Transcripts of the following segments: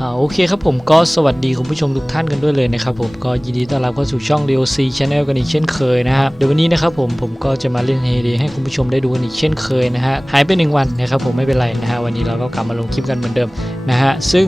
โอเคครับผมก็สวัสดีคุณผู้ชมทุกท่านกันด้วยเลยนะครับผมก็ยินดีต้อนรับเข้าสู่ช่อง Leo C Channel กันอีกเช่นเคยนะฮะเดี๋ยววันนี้นะครับผมผมก็จะมาเล่นเฮดีให้คุณผู้ชมได้ดูกันอีกเช่นเคยนะฮะหายไปหนึ่งวันนะครับผมไม่เป็นไรนะฮะวันนี้เราก็กลับมาลงคลิปกันเหมือนเดิมนะฮะซึ่ง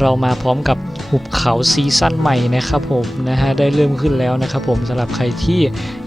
เรามาพร้อมกับหุบเขาซีซั่นใหม่นะครับผมนะฮะได้เริ่มขึ้นแล้วนะครับผมสำหรับใครที่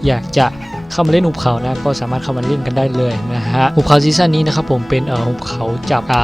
อยากจะ เข้ามาเล่นหุบเขานะก็สามารถเข้ามาเล่นกันได้เลยนะฮะหุบเขาซีซั่นนี้นะครับผมเป็นเอ่อหุบเขาจับอ่า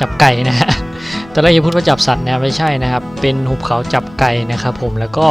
จับไก่นะฮะตอนแรกจะพูดว่าจับสัตว์นะไม่ใช่นะครับ เป็นหุบเขาจับไก่นะครับผมแล้วก็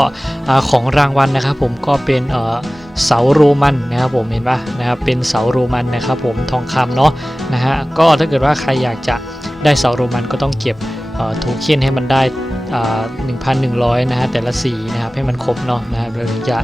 ของรางวัลนะครับผมก็เป็นเอ่อเสาโรมันนะครับผมเห็นปะนะครับเป็นเสาโรมันนะครับผมทองคำเนาะนะฮะก็ถ้าเกิดว่าใครอยากจะได้เสาโรมันก็ต้องเก็บ โทเค็นให้มันได้อ่า1,100 นะฮะแต่ละสีนะครับให้มันครบเนาะนะครับเราถึงจะ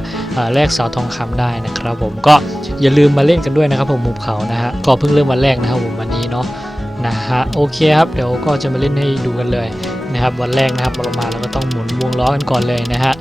แลกเสาทองคำได้นะครับผมก็อย่าลืมมาเล่นกันด้วยนะครับผมหุบเขานะฮะก็เพิ่งเริ่มวันแรกนะครับผมวันนี้เนาะนะฮะโอเคครับเดี๋ยวก็จะมาเล่นให้ดูกันเลยนะครับวันแรกนะครับเรามาเราก็ต้องหมุนวงล้อกันก่อนเลยนะฮะ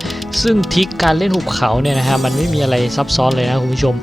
ซึ่งทิกการเล่นหุบเขาเนี่ยนะฮะมันไม่มีอะไรซับซ้อนเลยนะคุณผู้ชม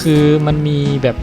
คือมันมีแบบ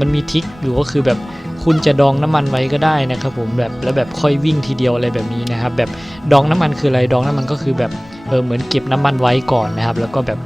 มันมีทิกอยู่ก็คือแบบ คุณจะดองน้ำมันไว้ก็ได้นะครับผมแบบแล้วแบบค่อยวิ่งทีเดียวอะไรแบบนี้นะครับ แบบดองน้ำมันคืออะไรดองน้ำมันก็คือแบบเออเหมือนเก็บน้ำมันไว้ก่อนนะครับ แล้วก็แบบ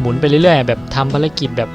หมุนไปเรื่อยๆ แบบทำภารกิจแบบ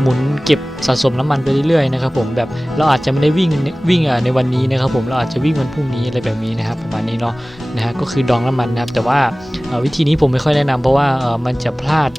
หมุนเก็บสะสมน้ำมันไปเรื่อยๆนะครับผมแบบเราอาจจะไม่ได้วิ่งวิ่งในวันนี้นะครับผมเราอาจจะวิ่งวันพรุ่งนี้อะไรแบบนี้นะครับประมาณนี้เนาะนะฮะก็คือดองน้ำมันนะครับแต่ว่าวิธีนี้ผมไม่ค่อยแนะนำเพราะว่ามันจะพลาด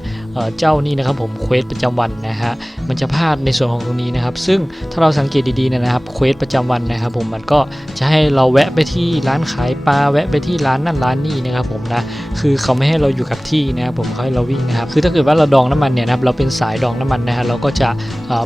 เจ้านี่นะครับผมเควสประจำวันนะฮะมันจะพลาดในส่วนของตรงนี้นะครับ ซึ่งถ้าเราสังเกตดีๆนะครับเควสประจำวันนะครับผมมันก็จะให้เราแวะไปที่ร้านขายปลาแวะไปที่ร้านนั่นร้านนี่นะครับผมนะคือเขาไม่ให้เราอยู่กับที่นะครับผมเขาให้เราวิ่งนะครับคือถ้าเกิดว่าเราดองน้ำมันเนี่ยนะครับเราเป็นสายดองน้ำมันนะฮะเราก็็จะ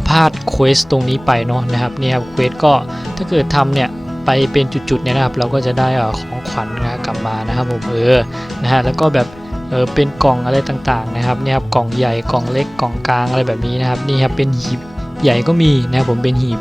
พลาดเควสตรงนี้ไปเนาะนะครับนี่ครับเควสก็ถ้าเกิดทำเนี่ยไปเป็นจุดๆเนี่ยนะครับ เราก็จะได้ของขวัญนะกลับมานะครับผมเออนะฮะแล้วก็แบบเออเป็นกล่องอะไรต่างๆนะครับเนี่ยครับกล่องใหญ่กล่องเล็กกล่องกลางอะไรแบบนี้นะครับนี่ครับเป็นหีบใหญ่ก็มีนะครับผมเป็นหีบ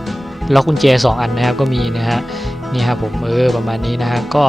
ล็อกกุญแจสองอันนะครับก็มีนะฮะนี่ครับผมเออประมาณนี้นะฮะก็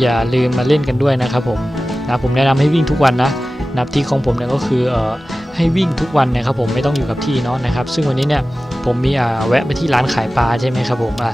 อย่าลืมมาเล่นกันด้วยนะครับผมนะผมแนะนำให้วิ่งทุกวันนะนับที่ของผมเนี่ยก็คือเออ ให้วิ่งทุกวันนะครับผมไม่ต้องอยู่กับที่เนาะนะครับ ซึ่งวันนี้เนี่ยผมมีอ่าแวะไปที่ร้านขายปลาใช่ไหมครับผมอะ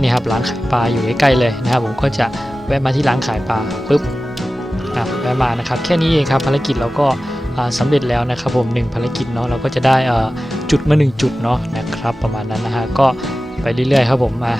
นี่ครับร้านขายปลาอยู่ใกล้ๆเลยนะครับผมก็จะแวะมาที่ร้านขายปลาปุ๊บอะแวะมานะครับแค่นี้เองครับภารกิจเราก็อ่าสำเร็จแล้วนะครับผมหนึ่งภารกิจเนาะเราก็จะได้อ่อจุดมาหนึ่งจุดเนาะนะครับประมาณนั้นนะฮะก็ไปเรื่อยๆครับผมอะ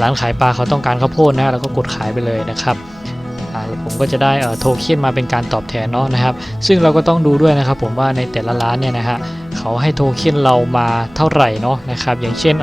ร้านขายปลาเขาต้องการข้าวโพดนะเราก็กดขายไปเลยนะครับ ผมก็จะได้โทเค็นมาเป็นการตอบแทนเนาะนะครับ ซึ่งเราก็ต้องดูด้วยนะครับ ผมว่าในแต่ละร้านเนี่ยนะฮะเขาให้โทเค็นเรามาเท่าไหร่เนาะนะครับ อย่างเช่น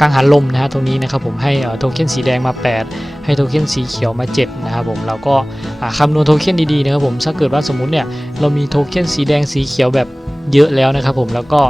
กังหันลมนะฮะตรงนี้นะครับผมให้โทเค็นสีแดงมา 8 ให้โทเค็นสีเขียวมา 7 นะครับผมเราก็อ่าคำนวณโทเค็นดีๆนะครับผมถ้าเกิดว่าสมมุติเนี่ยเรามีโทเค็นสีแดงสีเขียวแบบเยอะแล้วนะครับผมแล้วก็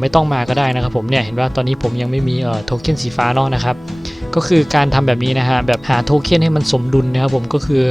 ไม่ต้องมาก็ได้นะครับผมเนี่ยเห็นว่าตอนนี้ผมยังไม่มีโทเค็นสีฟ้าเนาะนะครับ ก็คือการทำแบบนี้นะฮะแบบหาโทเค็นให้มันสมดุลนะครับผมก็คือ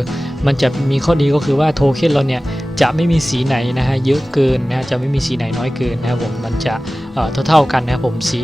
มันจะมีข้อดีก็คือว่าโทเค็นเราเนี่ยจะไม่มีสีไหนนะฮะเยอะเกินนะฮะจะไม่มีสีไหนน้อยเกินนะครับผมมันจะเอ่อเท่าๆกันนะครับผมสี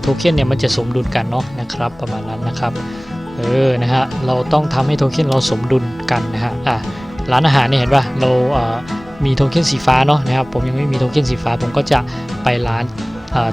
โทเค็นเนี่ยมันจะสมดุลกันเนาะนะครับประมาณนั้นนะครับเออนะฮะเราต้องทำให้โทเค็นเราสมดุลกันนะฮะอะร้านอาหารเนี่ยเห็นป่ะเราเอ่อมีโทเค็นสีฟ้าเนาะนะครับผมยังไม่มีโทเค็นสีฟ้าผมก็จะไปร้าน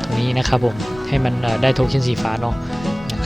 ตรงนี้นะครับผมให้มันได้โทเค็นสีฟ้าเนาะ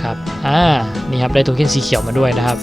ครับอ่านี่ครับได้โทเค็นสีเขียวมาด้วยนะครับ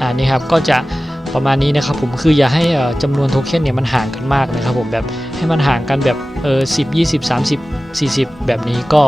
อ่านี่ครับก็จะประมาณนี้นะครับผมคืออย่าให้เอ่อจำนวนโทเค็นเนี่ยมันห่างกันมากนะครับผมแบบให้มันห่างกันแบบเออสิบยี่สิบสามสิบสี่สิบแบบนี้ก็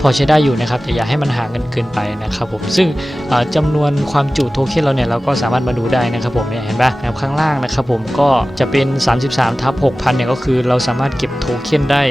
พอใช้ได้อยู่นะครับแต่อย่าให้มันห่างกันเกินไปนะครับผมซึ่งเอ่อจำนวนความจุโทเค็นเราเนี่ยเราก็สามารถมาดูได้นะครับผมเนี่ยเห็นปะนะครับข้างล่างนะครับผมก็จะเป็น 33ทับ6,000เนี่ยก็คือเราสามารถเก็บโทเค็นได้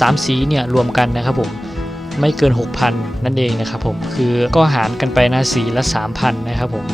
สามสีเนี่ยรวมกันนะครับผม ไม่เกิน 6,000 นั่นเองนะครับผมคือก็หารกันไปนะสีละ 3,000 นะครับผม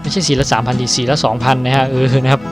ไม่ใช่สีละ 3,000ดีสีละ 2,000 นะฮะเออนะครับ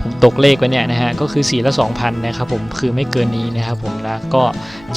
ผมตกเลขไว้เนี่ยนะฮะก็คือสีละ 2,000 นะครับผมคือไม่เกินนี้นะครับผมนะก็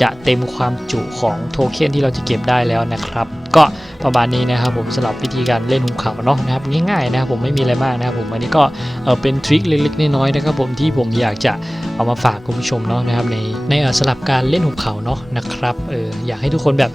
จะเต็มความจุของโทเค็นที่เราจะเก็บได้แล้วนะครับ ก็ประมาณนี้นะครับผมสำหรับวิธีการเล่นหุบเขาเนาะนะครับง่ายๆนะครับผมไม่มีอะไรมากนะครับผมอันนี้ก็เออเป็นทริคเล็กๆน้อยๆนะครับผมที่ผมอยากจะเอามาฝากคุณผู้ชมเนาะนะครับในในเอ่อสลับการเล่นหุบเขาเนาะนะครับเอออยากให้ทุกคนแบบ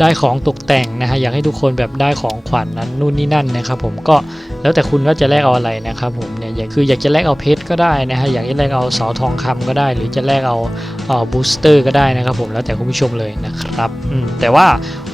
ได้ของตกแต่งนะฮะอยากให้ทุกคนแบบได้ของขวัญนั้นนู่นนี่นั่นนะครับผมก็แล้วแต่คุณว่าจะแลกเอาอะไรนะครับผมเนี่ยอยากคืออยากจะแลกเอาเพชรก็ได้นะฮะอยากจะแลกเอาเสาทองคำก็ได้ หรือจะแลกเอาเอ่อบูสเตอร์ก็ได้นะครับผมแล้วแต่คุณผู้ชมเลยนะครับอืมแต่ว่า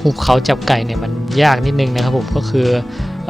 หุบเขาจับไก่เนี่ยมันยากนิดนึงนะครับผมก็คือ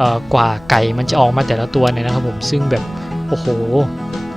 อกว่าไก่มันจะออกมาแต่ละตัวเนี่ยนะครับผมซึ่งแบบโอ้โห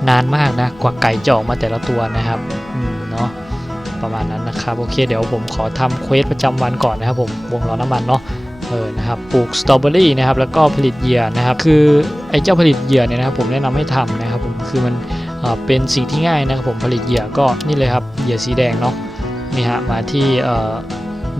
นานมากนะกว่าไก่จะออกมาแต่ละตัวนะครับเนาะประมาณนั้นนะครับโอเคเดี๋ยวผมขอทำเควสประจำวันก่อนนะครับผมวงล้อน้ำมันเนาะเออนะครับปลูกสตรอเบอรี่นะครับแล้วก็ผลิตเหยื่อนะครับคือไอ้เจ้าผลิตเหยื่อเนี่ยนะครับผมแนะนำให้ทำนะครับผมคือมันเเป็นสิ่งที่ง่ายนะครับผมผลิตเหยื่อก็นี่เลยครับเหยื่อสีแดงเนาะนี่ฮะมาที่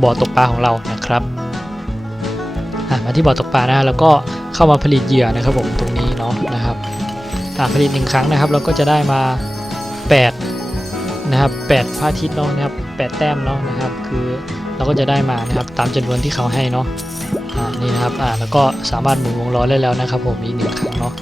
บ่อตกปลาของเรานะครับ มาที่บ่อตกปลานะแล้วก็เข้ามาผลิตเหยื่อนะครับผมตรงนี้เนาะนะครับผลิตหนึ่งครั้งนะครับ เราก็จะได้มา 8 นะครับ8พระอาทิตย์เนาะนะครับ8แต้มเนาะนะครับ คือเราก็จะได้มานะครับตามจำนวนที่เขาให้เนาะอ่านี่นะครับอ่าแล้วก็สามารถหมุนวงล้อได้แล้วนะครับ ผมอีกหนึ่งครั้งเนาะ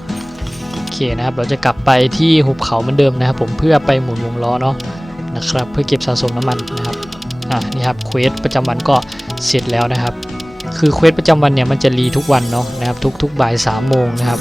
โอเคนะครับ เราจะกลับไปที่หุบเขาเหมือนเดิมนะครับ ผมเพื่อไปหมุนวงล้อเนาะนะครับ เพื่อเก็บสะสมน้ำมันนะครับอ่านี่ครับเควสประจำวันก็เสร็จแล้วนะครับ คือเควสประจำวันเนี่ยมันจะรีทุกวันเนาะนะครับทุกๆบ่ายสามโมงนะครับ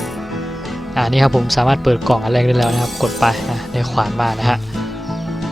อ่านี่ครับผมสามารถเปิดกล่องอันแรได้แล้วนะครับ กดไปนะได้ขวานมานะฮะ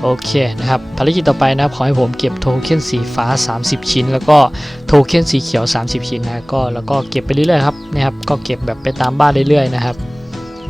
โอเคนะครับภารกิจต่อไปนะขอให้ผมเก็บโทเค็นสีฟ้า 30 ชิ้น แล้วก็โทเค็นสีเขียว 30 ชิ้นนะก็แล้วก็เก็บไปเรื่อยๆครับนะครับก็เก็บแบบไปตามบ้านเรื่อยๆนะครับ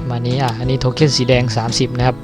มานี้อะอันนี้โทเค็นสีแดง 30 นะครับ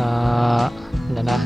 อ่าเดี๋ยวนะ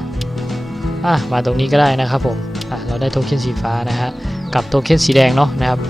อะมาตรงนี้ก็ได้นะครับผมอะเราได้โทเค็นสีฟ้านะฮะ กับโทเค็นสีแดงเนาะนะครับ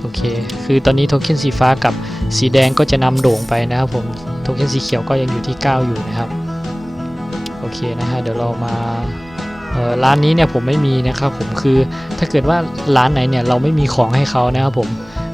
โอเคคือตอนนี้โทเค็นสีฟ้ากับสีแดงก็จะนำโด่งไปนะครับผมโทเค็นสีเขียวก็ยังอยู่ที่ 9 อยู่นะครับโอเคนะฮะเดี๋ยวเรามาร้านนี้เนี่ยผมไม่มีนะครับผมคือถ้าเกิดว่าร้านไหนเนี่ยเราไม่มีของให้เขานะครับผม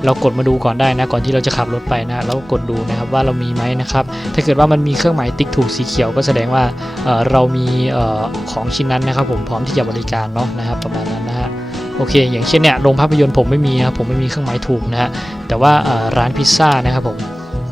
เรากดมาดูก่อนได้นะก่อนที่เราจะขับรถไปนะแล้วกดดูนะครับว่าเรามีไหมนะครับถ้าเกิดว่ามันมีเครื่องหมายติ๊กถูกสีเขียวก็แสดงว่าเเรามีออของชิ้นนั้นนะครับผมพร้อมที่จะบริการเนาะนะครับประมาณนั้นนะฮะ โอเค อย่างเช่นเนี่ยโรงภาพยนตร์ผมไม่มีนะครับผมไม่มีเครื่องหมายถูกนะฮะแต่ว่าร้านพิซซ่านะครับผม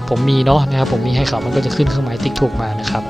ผมมีเนาะนะครับผมมีให้เขามันก็จะขึ้นเครื่องหมายติ๊กถูกมานะครับ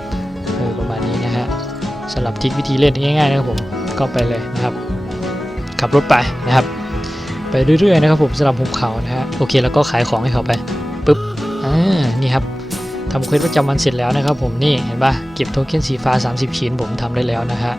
เออประมาณนี้นะฮะสำหรับทริควิธีเล่นง่ายๆนะครับผมก็ไปเลยนะครับ ขับรถไปนะครับ ไปเรื่อยๆนะครับผมสำหรับภูเขานะฮะโอเคแล้วก็ขายของให้เขาไปปุ๊บอ่านี่ครับทำเควสประจำวันเสร็จแล้วนะครับผมนี่เห็นปะเก็บโทเค็นสีฟ้า 30 ชิ้นผมทำได้แล้วนะฮะ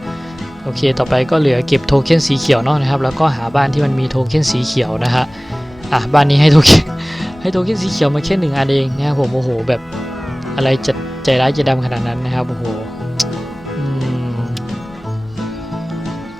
โอเค ต่อไปก็เหลือเก็บโทเค็นสีเขียวเนาะนะครับ แล้วก็หาบ้านที่มันมีโทเค็นสีเขียวนะฮะ อะ บ้านนี้ให้โทเค็นให้โทเค็นสีเขียวมาแค่หนึ่งอันเองนะครับผม โอ้โห แบบอะไรจะใจร้ายใจดำขนาดนั้นนะครับ โอ้โหอื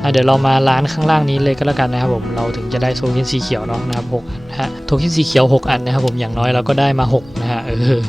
อเดี๋ยวเรามาร้านข้างล่างนี้เลยก็แล้วกันนะครับผมเราถึงจะได้โทเค็นสีเขียวเนาะนะครับ6อันนะฮะโทเค็นสีเขียว 6 อันนะครับผมอย่างน้อยเราก็ได้มา 6 นะฮะเออ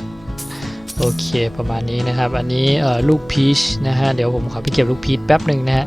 โอเคประมาณนี้นะครับ อันนี้ลูกพีชนะฮะเดี๋ยวผมขอไปเก็บลูกพีชแป๊บหนึ่งนะฮะ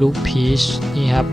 ลูกพีชนี่ครับ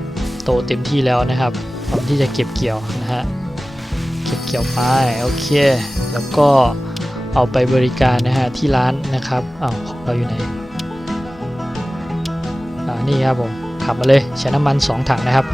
โตเต็มที่แล้วนะครับพร้อมที่จะเก็บเกี่ยวนะฮะเก็บเกี่ยวไปโอเค แล้วก็เอาไปบริการนะฮะที่ร้านนะครับอ้าวของเราอยู่ไหนอ่านี่ครับผมขับมาเลยใช้น้ำมัน 2 ถังนะครับ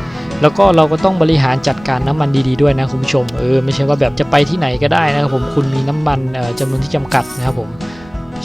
แล้วก็เราก็ต้องบริหารจัดการน้ำมันดีๆด้วยนะคุณผู้ชมเออไม่ใช่ว่าแบบจะไปที่ไหนก็ได้นะครับผมคุณมีน้ำมันจำนวนที่จำกัดนะครับผม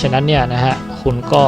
ฉะนั้นเนี่ยนะฮะคุณก็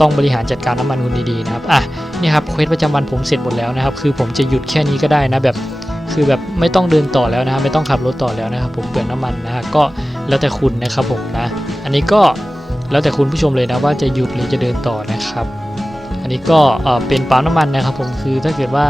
ต้องบริหารจัดการน้ำมันคุณดีๆนะครับอะนี่ครับเควสประจำวันผมเสร็จหมดแล้วนะครับคือผมจะหยุดแค่นี้ก็ได้นะแบบคือแบบไม่ต้องเดินต่อแล้วนะไม่ต้องขับรถต่อแล้วนะครับผมเปลืองน้ำมันนะฮะก็แล้วแต่คุณนะครับผมนะ อันนี้ก็แล้วแต่คุณผู้ชมเลยนะว่าจะหยุดหรือจะเดินต่อนะครับ อันนี้ก็เป็นปั๊มน้ำมันนะครับผมคือถ้าเกิดว่า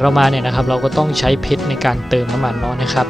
เรามาเนี่ยนะครับเราก็ต้องใช้เพชรในการเติมน้ำมันเนาะนะครับ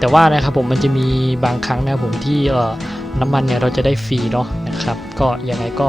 แต่ว่านะครับผมมันจะมีบางครั้งนะครับผมที่น้ำมันเนี่ยเราจะได้ฟรีเนาะนะครับก็ยังไงก็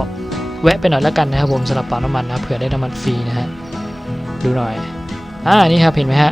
แวะไปหน่อยแล้วกันนะครับผมสำหรับปั๊มน้ำมันนะเผื่อได้น้ำมันฟรีนะฮะดูหน่อยอ่านี่ครับเห็นไหมฮะ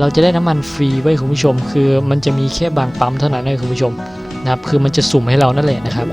เราจะได้น้ำมันฟรีไว้คุณผู้ชม คือมันจะมีแค่บางปั๊มเท่านั้นนะคุณผู้ชมนะครับคือมันจะสุ่มให้เรานั่นแหละนะครับ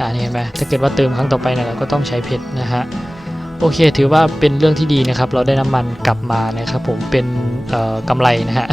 อ่านี่เห็นไหมถ้าเกิดว่าเติมครั้งต่อไปเนี่ยเราก็ต้องใช้เพชรนะฮะ โอเค ถือว่าเป็นเรื่องที่ดีนะครับ เราได้น้ำมันกลับมานะครับผมเป็นเอ่อกำไรนะฮะ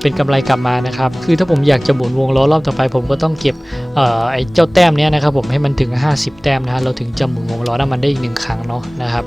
เป็นกำไรกลับมานะครับ คือถ้าผมอยากจะหมุนวงล้อรอบต่อไป ผมก็ต้องเก็บออไอ้เจ้าแต้มเนี้ยนะครับ ผมให้มันถึง 50 แต้มนะฮะเราถึงจะหมุนวงล้อน้ำมันได้อีกหนึ่งครั้งเนาะนะครับ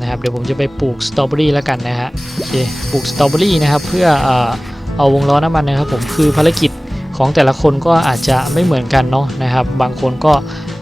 นะครับเดี๋ยวผมจะไปปลูกสตรอเบอรี่แล้วกันนะฮะโอเคปลูกสตรอเบอรี่นะครับเพื่อเอ่อเอาวงล้อน้ำมันนะครับผมคือภารกิจของแต่ละคนก็อาจจะไม่เหมือนกันเนาะนะครับ บางคนก็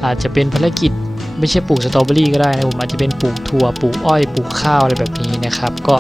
อาจจะเป็นภารกิจ ไม่ใช่ปลูกสตรอเบอรี่ก็ได้นะผมอาจจะเป็นปลูกถั่วปลูกอ้อยปลูกข้าวอะไรแบบนี้นะครับ ก็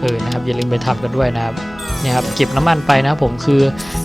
เออนะครับอย่าลืมไปทำกันด้วยนะครับเนี่ครับเก็บน้ำมันไปนะครับผมคือ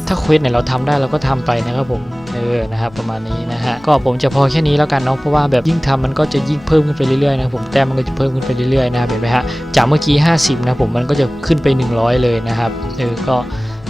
ถ้าเควสไหนเราทำได้เราก็ทำไปนะครับผมเออนะครับประมาณนี้นะฮะก็ผมจะพอแค่นี้แล้วกันเนาะเพราะว่าแบบยิ่งทำมันก็จะยิ่งเพิ่มขึ้นไปเรื่อยๆนะครับผมแต้มมันก็จะเพิ่มขึ้นไปเรื่อยๆนะครับเห็นไหมฮะจากเมื่อกี้ 50 นะผมมันก็จะขึ้นไป 100 เลยนะครับเออก็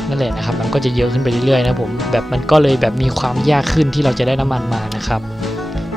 นั่นแหละนะครับมันก็จะเยอะขึ้นไปเรื่อยๆนะผมแบบมันก็เลยแบบมีความยากขึ้นที่เราจะได้น้ำมันมานะครับ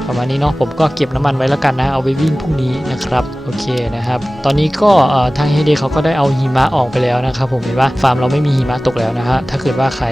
ประมาณนี้เนาะผมก็เก็บน้ำมันไว้แล้วกันนะ เอาไปวิ่งพรุ่งนี้นะครับโอเคนะครับ ตอนนี้ก็ทางเฮเดเขาก็ได้เอาหิมะออกไปแล้วนะครับผมเห็นว่าฟาร์มเราไม่มีหิมะตกแล้วนะฮะถ้าเกิดว่าใคร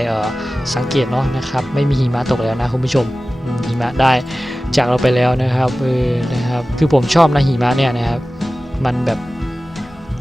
สังเกตเนาะนะครับไม่มีหิมะตกแล้วนะคุณผู้ชมอืมหิมะได้จากเราไปแล้วนะครับเออนะครับคือผมชอบนะหิมะเนี่ยนะครับมันแบบ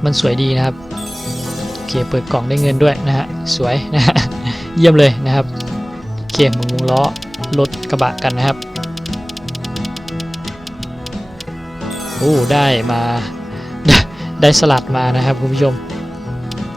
มันสวยดีนะครับโอเคเปิดกล่องได้เงินด้วยนะฮะสวยนะฮะเยี่ยมเลยนะครับโอเคหมุนวงล้อรถกระบะกันนะครับ อ้ได้มาได้ได้สลัดมานะครับคุณผู้ชม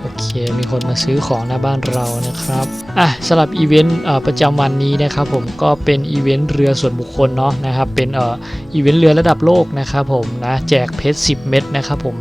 โอเคมีคนมาซื้อของหน้าบ้านเรานะครับอะสำหรับอีเวนต์ประจำวันนี้นะครับผมก็เป็นอีเวนต์เรือส่วนบุคคลเนาะนะครับเป็นเอ่ออีเวนต์เรือระดับโลกนะครับผมนะแจกเพชร10 เม็ดนะครับผม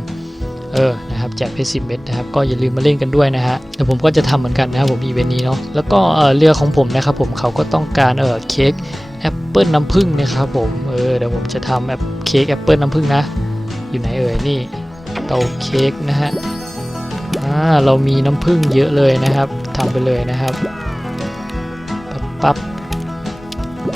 เออนะครับแจกเพชร10 เม็ดนะครับก็อย่าลืมมาเล่นกันด้วยนะฮะเดี๋ยวผมก็จะทำเหมือนกันนะครับผมอีเวนต์นี้เนาะแล้วก็เเรือของผมนะครับผมเขาก็ต้องการเออเค้ก แอปเปิลน้ำผึ้งนะครับผมเออเดี๋ยวผมจะทำแอปเค้กแอปเปิลน้ำผึ้งนะ อยู่ไหนเอ่ยนี่เตาเค้กนะฮะอ่าเรามีน้ำผึ้งเยอะเลยนะครับทำไปเลยนะครับปั๊บปั๊บ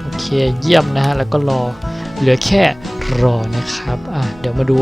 โอเคเยี่ยมนะฮะแล้วก็รอเหลือแค่รอนะครับอะเดี๋ยวมาดู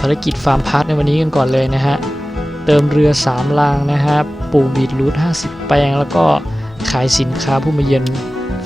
ภารกิจฟาร์มพาร์ทในวันนี้กันก่อนเลยนะฮะเติมเรือ 3 ลางนะครับปลูกบีทรูท50 แปลง แล้วก็ขายสินค้าผู้มาเยือน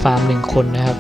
ฟาร์มหนึ่งคนนะครับ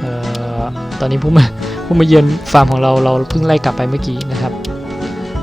เอ่อตอนนี้ผู้มาผู้มาเยือนฟาร์มของเราเราเพิ่งไล่กลับไปเมื่อกี้นะครับ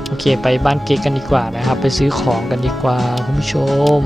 โอเคไปบ้านเก๊กกันดีกว่านะครับ ไปซื้อของกันดีกว่าคุณผู้ชม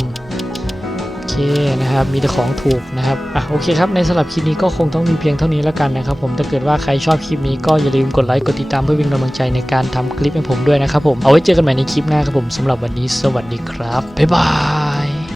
โอเคนะครับมีแต่ของถูกนะครับอะโอเคครับในสำหรับคลิปนี้ก็คงต้องมีเพียงเท่านี้แล้วกันนะครับ ผมถ้าเกิดว่าใครชอบคลิปนี้ก็อย่าลืมกดไลค์กดติดตามเพื่อเป็นกำลังใจในการทำคลิปให้ผมด้วยนะครับผมเอาไว้เจอกันใหม่ในคลิปหน้าครับผมสำหรับวันนี้สวัสดีครับบ๊ายบาย